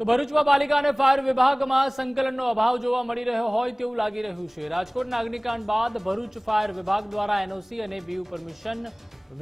તો ભરૂચમાં પાલિકા અને ફાયર વિભાગમાં સંકલનનો અભાવ જોવા મળી રહ્યો હોય તેવું લાગી રહ્યું છે. રાજકોટના અગ્નિકાંડ બાદ ભરૂચ ફાયર વિભાગ દ્વારા એનઓસી અને બીયુ પરમિશન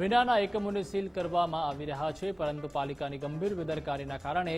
વિનાના એકમોને સીલ કરવામાં આવી રહ્યા છે. પરંતુ પાલિકાની ગંભીર બેદરકારીના કારણે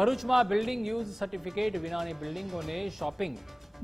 ભરૂચમાં બિલ્ડિંગ યુઝ સર્ટિફિકેટ વિનાની બિલ્ડિંગોને શોપિંગ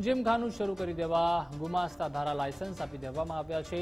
જીમખાનું શરૂ કરી દેવા, ગુમાસ્તા ધારા લાયસન્સ આપી દેવામાં આવ્યા છે.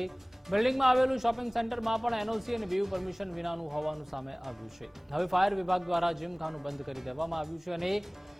બિલ્ડિંગમાં આવેલું શોપિંગ સેન્ટરમાં પણ એનઓસી અને વ્યૂ પરમિશન વિનાનું હોવાનું સામે આવ્યું છે. હવે ફાયર વિભાગ દ્વારા જીમખાનું બંધ કરી દેવામાં આવ્યું છે અને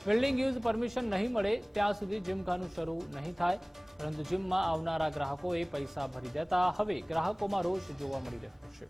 બિલ્ડિંગ યુઝ પરમિશન નહીં મળે ત્યાં સુધી જીમખાનું શરૂ નહીં થાય. પરંતુ જીમમાં આવનારા ગ્રાહકોએ પૈસા ભરી દેતા હવે ગ્રાહકોમાં રોષ જોવા મળી રહ્યો છે.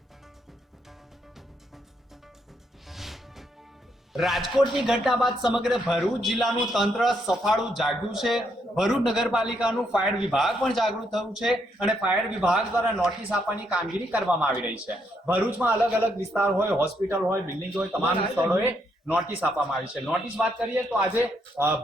રાજકોટની ઘટના બાદ સમગ્ર ભરૂચ જિલ્લાનું તંત્ર સફાળું જાગ્યું છે. ભરૂચ નગરપાલિકાનું ફાયર વિભાગ પણ જાગૃત થયું છે અને ફાયર વિભાગ દ્વારા નોટિસ આપવાની કામગીરી કરવામાં આવી રહી છે. ભરૂચમાં અલગ અલગ વિસ્તાર હોય હોસ્પિટલ હોય બિલ્ડિંગ હોય તમામ સ્થળોએ નોટિસ આપવામાં આવી છે. નોટિસ વાત કરીએ તો આજે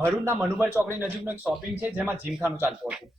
ભરૂચના મનુભાઈ ચોકડી નજીકનું એક શોપિંગ છે જેમાં જીમખાનું ચાલતું હતું.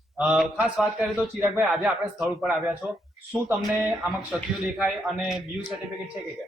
ખાસ વાત કરીએ તો ચિરાગભાઈ આજે આપણે સ્થળ ઉપર આવ્યા છો. શું તમને આમાં ક્ષતિઓ દેખાય અને બીયુ સર્ટિફિકેટ છે કે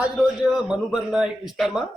આજ રોજ મનુભરના એક વિસ્તારમાં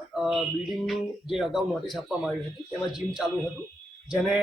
બિલ્ડિંગનું જે અગાઉ નોટિસ આપવામાં આવી હતી તેમાં જીમ ચાલુ હતું. જેને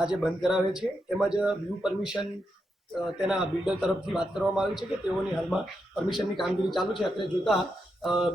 આજે બંધ કરાવે છે. તેમજ વ્યૂ પરમિશન તેના બિલ્ડર તરફથી વાત કરવામાં આવી છે કે તેઓની હાલમાં પરમિશનની કામગીરી ચાલુ છે. અત્યારે જોતા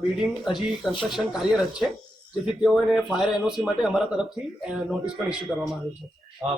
બિલ્ડિંગ હજી કન્સ્ટ્રક્શન કાર્યરત છે, જેથી તેઓને ફાયર એનઓસી માટે અમારા તરફથી નોટિસ પણ ઇસ્યુ કરવામાં આવી છે.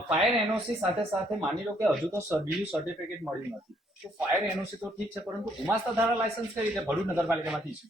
ફાયર એનઓસી સાથે સાથે માની લો કે હજુ તો બીજું સર્ટિફિકેટ મળ્યું નથી. તો ફાયર એનઓસી તો ઠીક છે, પરંતુ ગુમાસ્તા ધારા લાયસન્સ કઈ રીતે ભરૂચ નગરપાલિકામાંથી ઇસ્યુ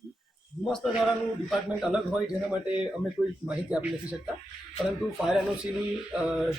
ગુમાસ્તા ધારાનું ડિપાર્ટમેન્ટ અલગ હોય જેના માટે અમે કોઈ માહિતી આપી નથી શકતા. પરંતુ ફાયર એનઓસીની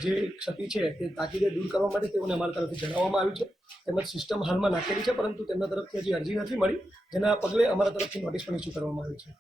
જે ક્ષતિ છે તે તાકીદે દૂર કરવા માટે તેઓને અમારા તરફથી જણાવવામાં આવ્યું છે. તેમજ સિસ્ટમ હાલમાં નાખેલી છે, પરંતુ તેમના તરફથી હજી અરજી નથી મળી, જેના પગલે અમારા તરફથી નોટિસ પણ ઇસ્યુ કરવામાં આવી છે.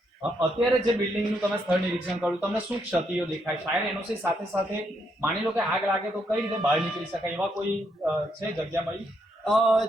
અત્યારે જે બિલ્ડિંગનું તમે સ્થળ નિરીક્ષણ કર્યું, તમને શું ક્ષતિઓ દેખાય? ફાયર એનઓસી સાથે સાથે માની લો કે આગ લાગે તો કઈ રીતે બહાર નીકળી શકાય? એવા કોઈ છે જગ્યા મળી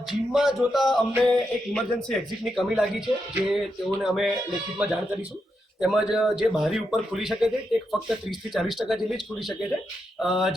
જીમમાં જોતા અમને એક ઇમરજન્સી એક્ઝિટની કમી લાગી છે, જે તેઓને અમે લેખિતમાં જાણ કરીશું. તેમજ જે બારી ઉપર ખુલી શકે છે તે ફક્ત ત્રીસથી ચાલીસ ટકા જેટલી જ ખુલી શકે છે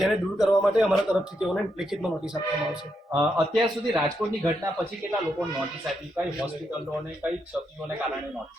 જેને દૂર કરવા માટે અમારા તરફથી તેઓને લેખિતમાં નોટિસ આપવામાં આવશે. અત્યાર સુધી રાજકોટની ઘટના પછી કેટલા લોકોને નોટિસ આપી? કઈ હોસ્પિટલો અને કઈ ક્ષતિઓને કારણે નોટિસ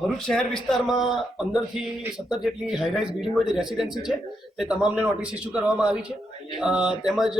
ભરૂચ શહેર વિસ્તારમાં પંદરથી સત્તર જેટલી હાઈરાઇઝ બિલ્ડિંગો જે રેસિડેન્સી છે તે તમામને નોટિસ ઇસ્યુ કરવામાં આવી છે. તેમજ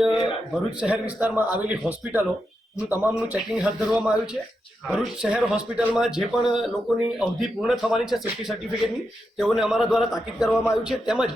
ભરૂચ શહેર વિસ્તારમાં આવેલી હોસ્પિટલો નું તમામનું ચેકિંગ હાથ ધરવામાં આવ્યું છે. ભરૂચ શહેર હોસ્પિટલમાં જે પણ લોકોની અવધિ પૂર્ણ થવાની છે સેફ્ટી સર્ટિફિકેટની, તેઓને અમારા દ્વારા તાકીદ કરવામાં આવ્યું છે. તેમજ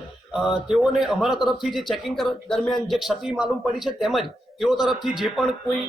તેઓને અમારા તરફથી જે ચેકિંગ દરમિયાન જે ક્ષતિ માલુમ પડી છે, તેમજ તેઓ તરફથી જે પણ કોઈ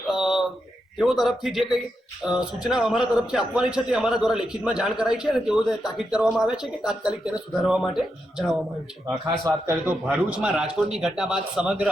તેઓ તરફથી જે કંઈ સૂચના અમારા તરફથી આપવાની છે તે અમારા દ્વારા લેખિતમાં જાણ કરાઈ છે અને તેઓ તાકીદ કરવામાં આવે છે કે તાત્કાલિક તેને સુધારવા માટે જણાવવામાં આવ્યું છે. ખાસ વાત કરીએ તો ભરૂચમાં રાજકોટની ઘટના બાદ સમગ્ર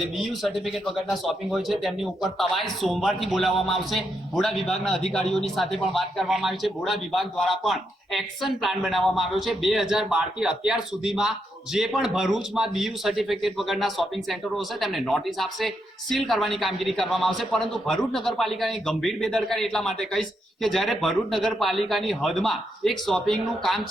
જે બીયુ સર્ટિફિકેટ વગરના શોપિંગ હોય છે તેમની ઉપર તવાઈ સોમવારથી બોલાવવામાં આવશે. બોડા વિભાગના અધિકારીઓની સાથે પણ વાત કરવામાં આવી છે. બોડા વિભાગ દ્વારા પણ એક્શન પ્લાન બનાવવામાં આવ્યો છે. બે હજાર બારથી અત્યાર સુધીમાં જે પણ ભરૂચમાં દીવ સર્ટિફિકેટ વગરના શોપિંગ સેન્ટરો હશે, તેમને નોટિસ આપશે સીલ કરવાની કામગીરી કરવામાં આવશે. પરંતુ ભરૂચ નગરપાલિકાની ગંભીર બેદરકારી એટલા માટે કહીશ કે જ્યારે ભરૂચ નગરપાલિકાની હદમાં એક શોપિંગનું કામ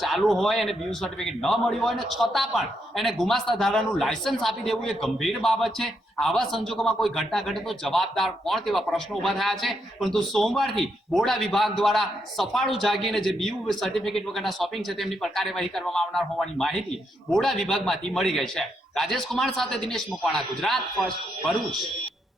ચાલુ હોય અને દીવ સર્ટિફિકેટ ન મળ્યું હોય અને છતાં પણ એને ગુમાસ્તા ધારાનું લાયસન્સ આપી દેવું એ ગંભીર બાબત છે. આવા સંજોગોમાં કોઈ ઘટના ઘટે તો જવાબદાર કોણ તેવા પ્રશ્નો ઊભા થયા છે. પરંતુ સોમવારથી બોડા વિભાગ દ્વારા સફાળું જાગીને જે બીયુ સર્ટિફિકેટ વગરના શોપિંગ છે, તેમની પર કાર્યવાહી કરવામાં આવનાર હોવાની માહિતી બોર્ડા વિભાગમાંથી મળી ગઈ છે. રાજેશ કુમાર સાથે દિનેશ મુપાણા ગુજરાત ફર્સ્ટ ભરૂચ.